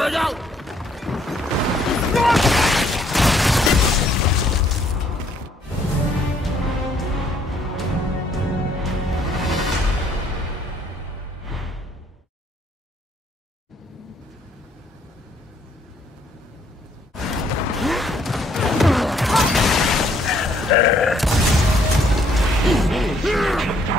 大丈。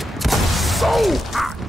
So hot!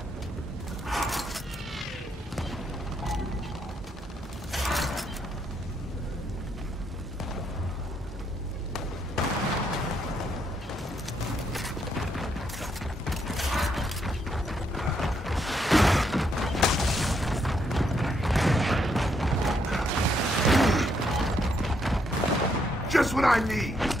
Just what I need!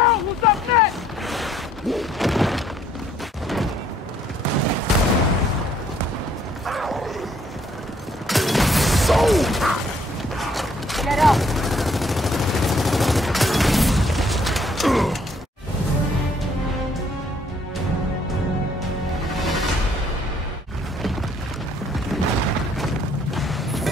Who's up next?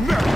Next?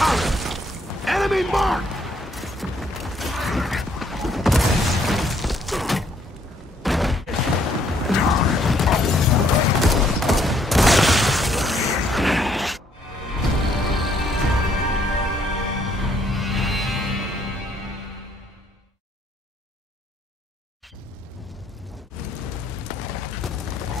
Out! Enemy marked!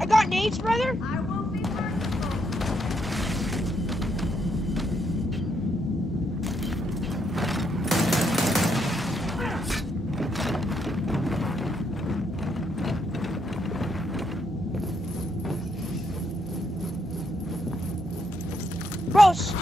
I got nades, brother. I will be merciful. Bro, s-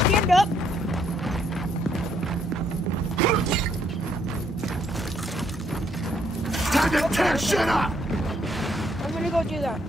stand up. Time to tear shit up! Go do that.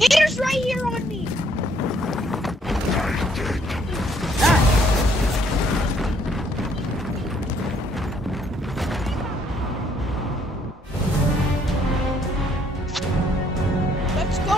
Gator's right here on me. Let's go.